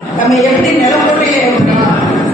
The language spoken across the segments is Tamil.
நம்ம எப்படி நிலக்கோட்டையை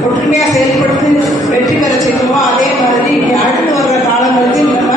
ஒற்றுமையாக செயல்படுத்தி வெற்றி பெற செய்வோமோ அதே மாதிரி அடுத்து வர்ற காலங்களுக்கு நம்ம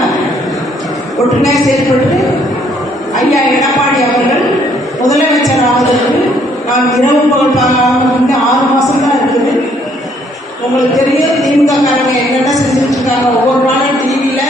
ஒற்றுமையாக செயல்பட்டு ஐயா எடப்பாடி அவர்கள் முதலமைச்சர் ஆவதற்கு நாம் இரவு பகல் பார்க்காம ஆறு மாதம் தான் இருக்குது. உங்களுக்கு தெரியும் திமுக காரங்க என்னென்ன செஞ்சுட்டு இருக்காங்க ஒவ்வொரு நாளும் டிவியில்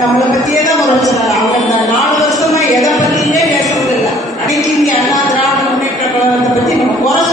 நம்மளை பற்றியே தான் ஒரு சொன்னாங்க அவங்க இந்த நாலு வருஷமா எதை பற்றியுமே பேசுறது இல்லை அனைத்து இந்திய அண்ணா திராவிட முன்னேற்ற கழகத்தை பற்றி நம்ம குறை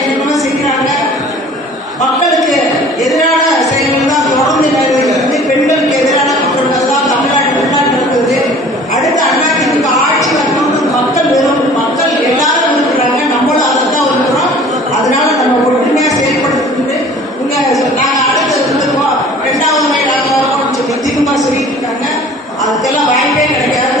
அதுக்கெல்லாம் வாய்ப்பே கிடைக்காது.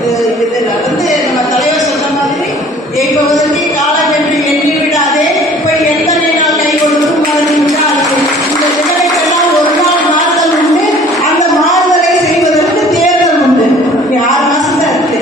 இது- வந்து நம்ம தலைவர் சொன்ன மாதிரி எய்பவதற்கு காலம் என்று எண்ணி விடாதே இப்போ எத்தனை நாள் கை கொடுக்கும் மறந்து விட்டால் இந்த நிலைமைக்கெல்லாம் ஒரு நாள் மாறுதல் உண்டு. அந்த மாறுதலை செய்வதற்கு தேர்தல் உண்டு. இனி ஆறு மாசம் தான் இருக்கு.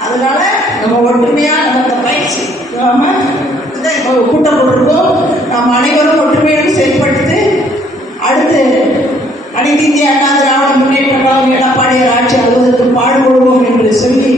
அதனால நம்ம ஒற்றுமையா நம்ம இந்த பயிற்சி நாம இந்த கூட்டம் போட்டிருக்கோம் நாம் அனைவரும் ஒற்றுமையோடு செயல்பட்டு அடுத்து அனைத்து இந்திய அண்ணா திராவிட முன்னேற்ற கழகம் எடப்பாடியார் ஆட்சி அலுவலகற்கு பாடுபடுவோம் என்று சொல்லி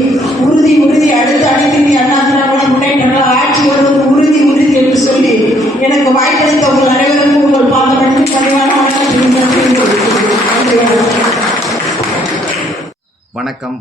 உறுதி உறுதி அடுத்து அனைத்து இந்திய அண்ணா திராவிட முன்னேற்ற ஆட்சி வருவது உறுதி உறுதி என்று சொல்லி எனக்கு வாய்ப்பளித்த உங்கள் அனைவருக்கும் உங்கள் பாதமடைந்து பதிவான வணக்கம் வணக்கம்.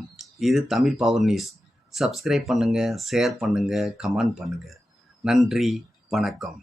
இது தமிழ் பவர் நியூஸ். சப்ஸ்கிரைப் பண்ணுங்கள் ஷேர் பண்ணுங்கள் கமெண்ட் பண்ணுங்கள் நன்றி வணக்கம்.